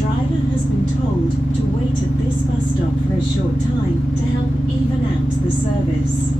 driver has been told to wait at this bus stop for a short time to help even out the service.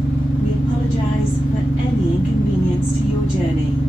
We apologize for any inconvenience to your journey.